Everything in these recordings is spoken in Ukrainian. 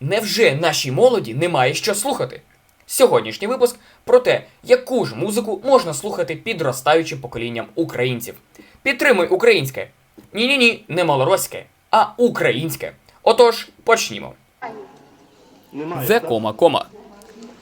Невже нашій молоді немає що слухати? Сьогоднішній випуск про те, яку ж музику можна слухати підростаючим поколінням українців. Підтримуй українське. Ні-ні ні, не малороське, а українське. Отож, почнімо. The Кома Кома.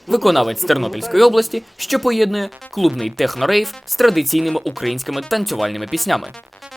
Виконавець Тернопільської області, що поєднує клубний технорейв з традиційними українськими танцювальними піснями.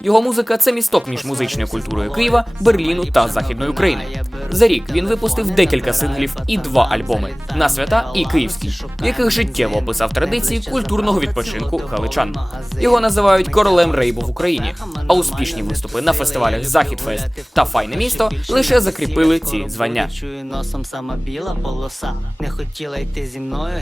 Його музика це місток між музичною культурою Києва, Берліну та Західної України. За рік він випустив декілька синглів і два альбоми на свята і київські, яких життєво описав традиції культурного відпочинку галичан. Його називають королем рейбу в Україні. А успішні виступи на фестивалях Західфест та Файне місто лише закріпили ці звання. Чую носом сама біла полоса. Не хотіла йти зі мною,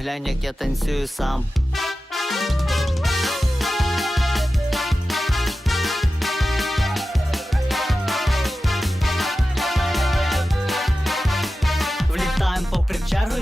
глянь, як я танцюю сам.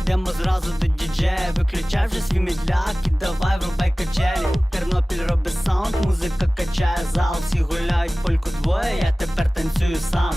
Йдемо зразу до діджея Виключай вже свій медляк і давай врубай качелі Тернопіль робить саунд, музика качає зал Всі гуляють польку двоє, я тепер танцюю сам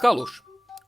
Калуш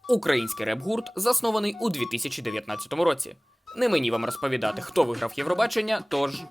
український реп-гурт, заснований у 2019 році. Не мені вам розповідати, хто виграв Євробачення, тож.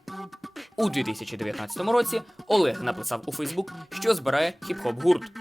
У 2019 році Олег написав у Фейсбук, що збирає хіп-хоп гурт.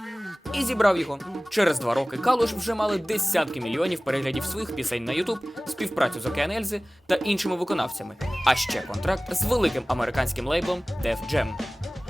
І зібрав його. Через два роки Калуш вже мали десятки мільйонів переглядів своїх пісень на Ютуб, співпрацю з Океан Ельзи та іншими виконавцями, а ще контракт з великим американським лейблом Def Jam.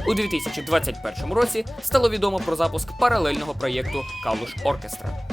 У 2021 році стало відомо про запуск паралельного проєкту Калуш Оркестра.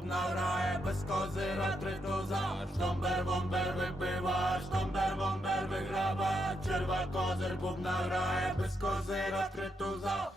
Козир, бубна грає, без козира три туза. Бомбер, бомбер вибиваш, бомбер, бомбер виграва, черва козир, бубна грає, без козира три туза.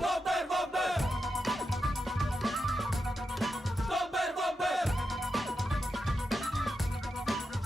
Бомбер!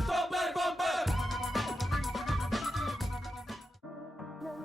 Бомбер, бомбер!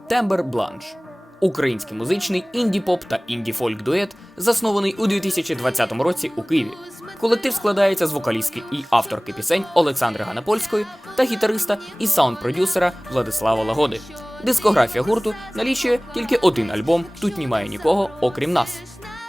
Тембер Бланш. Український музичний інді-поп та інді-фольк дует, заснований у 2020 році у Києві. Колектив складається з вокалістки і авторки пісень Олександри Ганапольської та гітариста і саунд-продюсера Владислава Лагоди. Дискографія гурту налічує тільки один альбом Тут немає нікого, окрім нас.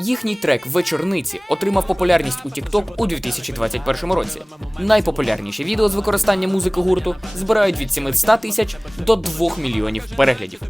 Їхній трек Вечорниці отримав популярність у TikTok у 2021 році. Найпопулярніші відео з використання музики гурту збирають від 700 тисяч до 2 мільйонів переглядів.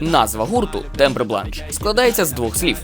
Назва гурту Тембр Бланш складається з двох слів.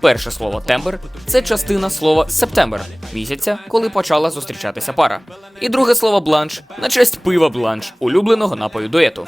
Перше слово тембр це частина слова септембр місяця, коли почала зустрічатися пара. І друге слово бланш на честь пива бланш, улюбленого напою дуету.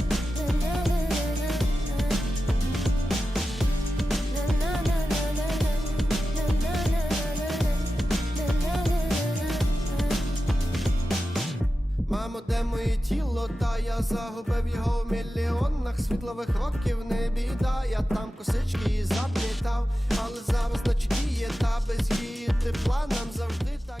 Загубив його в мільйонах світлових років, не біда, я там косички заплітав, але зараз наче діє, та без її тепла нам завжди так.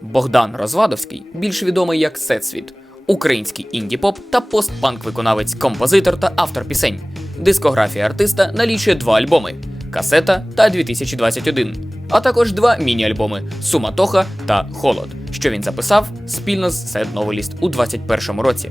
Богдан Розвадовський, більш відомий як Сетсвіт, український інді-поп та постпанк виконавець, композитор та автор пісень. Дискографія артиста налічує два альбоми Касета та 2021, а також два міні-альбоми Суматоха та Холод, що він записав спільно з Sad Novelist у 2021 році.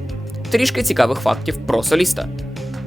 Трішки цікавих фактів про соліста.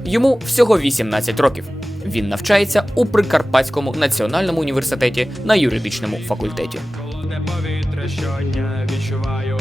Йому всього 18 років. Він навчається у Прикарпатському національному університеті на юридичному факультеті. Холодне повітря щодня відчуваю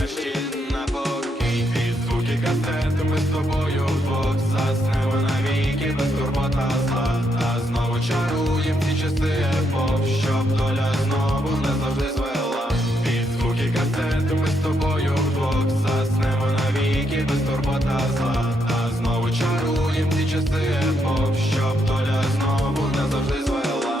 касети, з тобою вдвох заснемо навіки без турбота зла Та знову чаруєм ці часи епох, щоб доля знову не завжди звела. Під звуки касети, ми з тобою вдвох заснемо навіки без турбота зла Та знову чаруєм ці часи епох, щоб доля знову не завжди звела.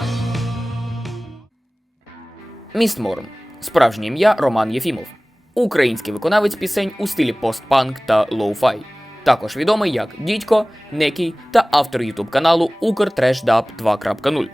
Міст Морн. Справжнє ім'я Роман Єфімов. Український виконавець пісень у стилі постпанк та лоу-фай. Також відомий як Дідько, Некій та автор ютуб каналу Укртрешдаб 2.0.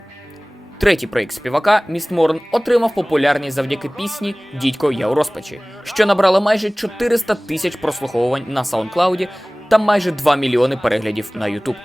Третій проєкт співака Міст Морн отримав популярність завдяки пісні Дідько я у розпачі, що набрала майже 400 тисяч прослуховувань на SoundCloud та майже 2 мільйони переглядів на YouTube.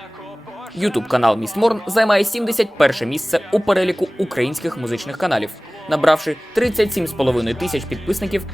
Ютуб канал Міст Морн займає 71 місце у переліку українських музичних каналів, набравши 37,5 тисяч підписників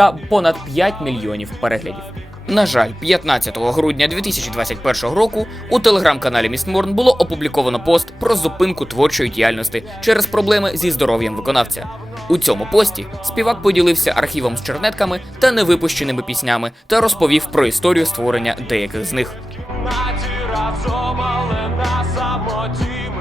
та понад 5 мільйонів переглядів. На жаль, 15 грудня 2021 року у телеграм-каналі Міст Морн було опубліковано пост про зупинку творчої діяльності через проблеми зі здоров'ям виконавця. У цьому пості співак поділився архівом з чернетками та невипущеними піснями та розповів про історію створення деяких з них. Ми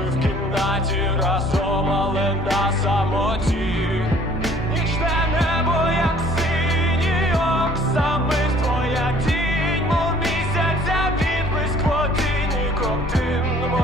в кімнаті разом, але на самоті.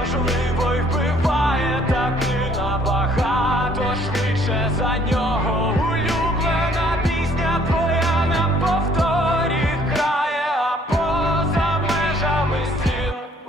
Можливо, й вбиває таки набагато швидше за нього. Улюблена пісня твоя на повторі грає, а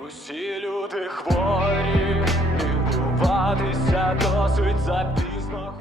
усі люди хворі, лікуватися досить запізно.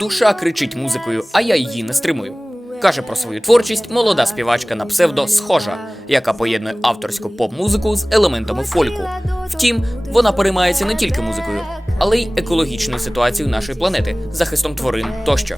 Душа кричить музикою, а я її не стримую. Каже про свою творчість молода співачка на псевдо Схожа, яка поєднує авторську поп-музику з елементами фольку. Втім, вона переймається не тільки музикою, але й екологічною ситуацією нашої планети, захистом тварин тощо.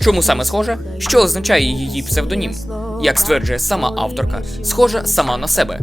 Чому саме схожа? Що означає її псевдонім? Як стверджує сама авторка, схожа сама на себе.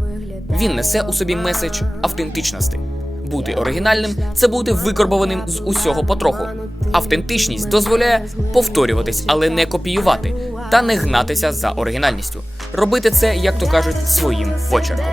Він несе у собі меседж автентичності. Бути оригінальним це бути викорбованим з усього потроху. Автентичність дозволяє повторюватись, але не копіювати, та не гнатися за оригінальністю. Робити це, як то кажуть, своїм почерком.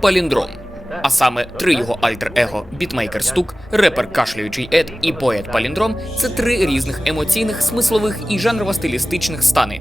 Паліндром. А саме три його альтер-его бітмейкер Стук, репер кашлюючий Ед і поет Паліндром це три різних емоційних, смислових і жанрово-стилістичних стани.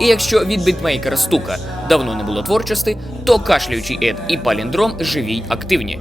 І якщо від бітмейкера Стука давно не було творчості, то кашлюючий Ед і Паліндром живі й активні.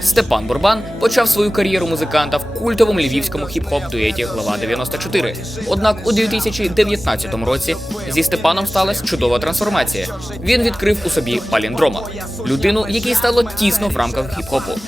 Степан Бурбан почав свою кар'єру музиканта в культовому львівському хіп-хоп дуеті Глава 94. Однак у 2019 році зі Степаном сталася чудова трансформація. Він відкрив у собі паліндрома, людину, якій стало тісно в рамках хіп-хопу.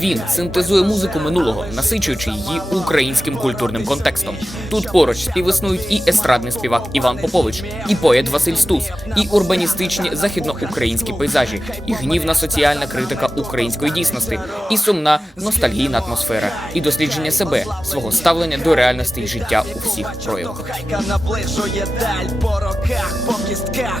Він синтезує музику минулого, насичуючи її українським культурним контекстом. Тут поруч співіснують і естрадний співак Іван Попович, і поет Василь Стус, і урбаністичні західноукраїнські пейзажі, і гнівна соціальна критика української дійсності, і сумна ностальгійна атмосфера, і дослідження себе, свого ставлення до реальності й життя у всіх проявах. Наближує даль по роках, по кістках,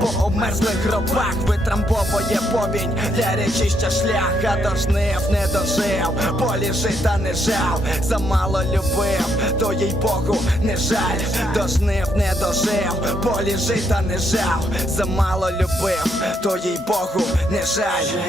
по обмерзлих гробах витрамбовує повінь для речища шлях, а до жнив не дожив, полі жита не жав, замало любив, то їй Богу не жаль, дожнив, не дожив, полі жита не жав, замало любив, то їй Богу не жаль.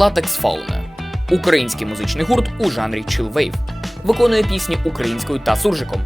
Латекс Фауна український музичний гурт у жанрі чилвейв. виконує пісні українською та суржиком.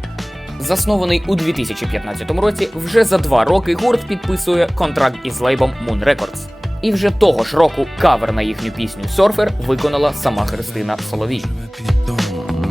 Заснований у 2015 році, вже за два роки гурт підписує контракт із лейбом Moon Records. І вже того ж року кавер на їхню пісню Surfer виконала сама Христина Соловій.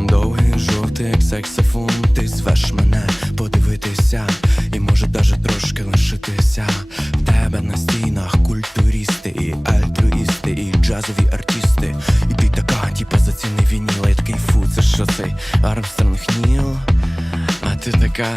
Довгий жовтий як саксофон, ти звеш мене подивитися, і може даже трошки лишитися. В тебе на стінах культуристи, і альтруїсти, і джазові артисти. І ти така, типа заціни вініла, я такий фу, це що цей Армстронг Ніл? А ти така,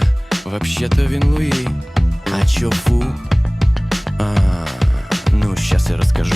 вообще-то він Луї. А чо фу? А, ну, щас я розкажу.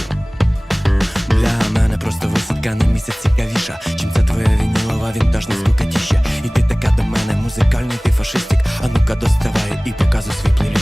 Для мене просто висадка на місяць цікавіша Чим ця твоя вінілова вінтажна скукатіща І ти така до мене музикальний, ти фашистик А ну-ка доставай і показуй свій тут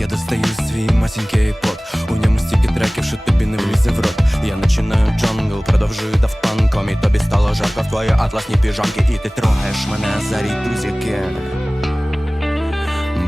я достаю свій масінький айпод У ньому стільки треків, що тобі не влізе в рот. Я починаю джангл, продовжую давтпанком І тобі стало жарко в твої атласні піжамки І ти трогаєш мене за рідузяки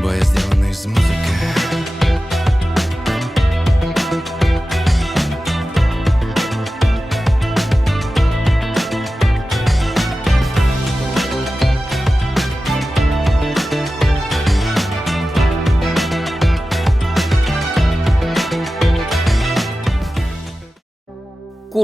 Бо я зроблений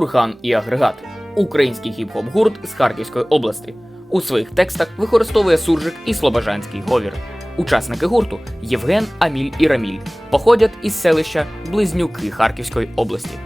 Курган і агрегат український хіп-хоп гурт з Харківської області. У своїх текстах використовує суржик і слобожанський говір. Учасники гурту Євген, Аміль і Раміль походять із селища Близнюки Харківської області.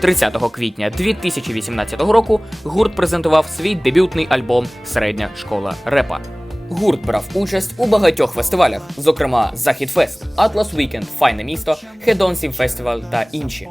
30 квітня 2018 року гурт презентував свій дебютний альбом Середня школа репа. Гурт брав участь у багатьох фестивалях, зокрема Захід Фест, Атлас Вікенд, Файне місто, Хедон Сім Фестиваль та інші.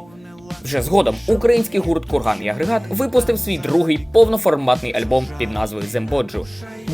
Вже згодом український гурт Курган і Агрегат випустив свій другий повноформатний альбом під назвою Зембоджу.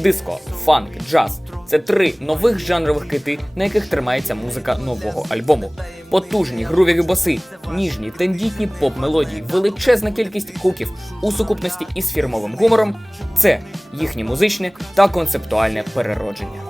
Диско, фанк, джаз це три нових жанрових кити, на яких тримається музика нового альбому. Потужні грувові боси, ніжні, тендітні поп-мелодії, величезна кількість хуків у сукупності із фірмовим гумором це їхнє музичне та концептуальне переродження.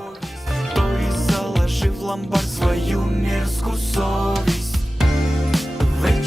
Той заложив ломбард свою мерзку совість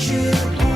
Вечір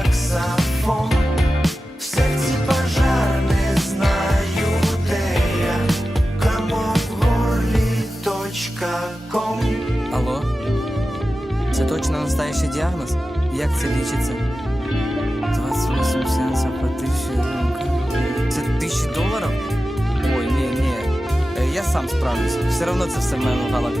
в голові.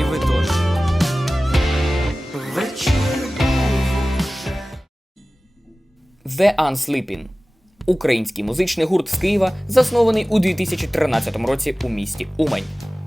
І ви теж. The Unsleeping – український музичний гурт з Києва, заснований у 2013 році у місті Умань.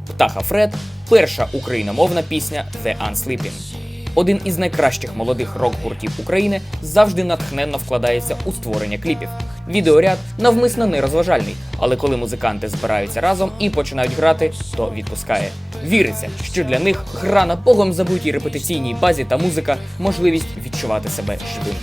Птаха Фред перша україномовна пісня The Unsleeping. Один із найкращих молодих рок-гуртів України завжди натхненно вкладається у створення кліпів. Відеоряд навмисно не розважальний, але коли музиканти збираються разом і починають грати, то відпускає. Віриться, що для них гра на богом забутій репетиційній базі та музика можливість відчувати себе живим.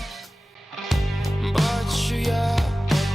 Бачу я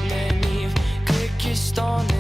мені крики стони,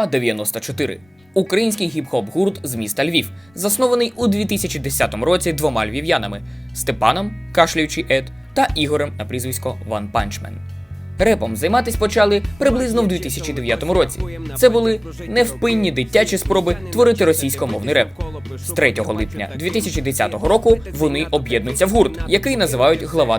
Глава 94. Український гіп-хоп гурт з міста Львів, заснований у 2010 році двома львів'янами Степаном, кашлюючий Ед, та Ігорем на прізвисько Ван Панчмен. Репом займатись почали приблизно в 2009 році. Це були невпинні дитячі спроби творити російськомовний реп. З 3 липня 2010 року вони об'єднуються в гурт, який називають Глава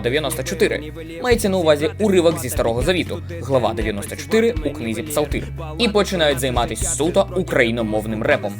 94. Мається на увазі уривок зі старого завіту, глава 94 у книзі Псалтир, і починають займатися суто україномовним репом.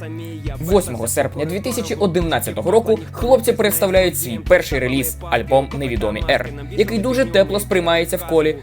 8 серпня 2011 року хлопці представляють свій перший реліз альбом Невідомі Р, який дуже тепло сприймається в колі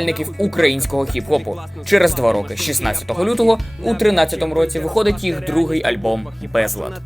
шанувальників українського хіп-хопу. Через два роки, 16 лютого, у 13-му році виходить їх другий альбом Безлад.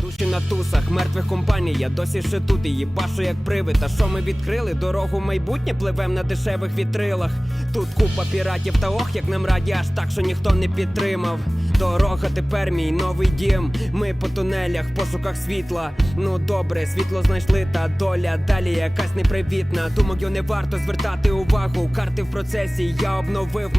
Душі на тусах, мертвих компаній, я досі ще тут і їбашу як привид. А що ми відкрили? Дорогу майбутнє пливем на дешевих вітрилах. Тут купа піратів та ох, як нам раді, аж так, що ніхто не підтримав. Дорога тепер мій новий дім. Ми по тунелях, пошуках світла. Ну добре, світло знайшли, та доля далі якась непривітна. Думаю, не варто звертати увагу. Карти процесі я обновив,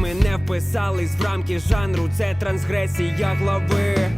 мене не вписались в рамки жанру. Це трансгресія глави.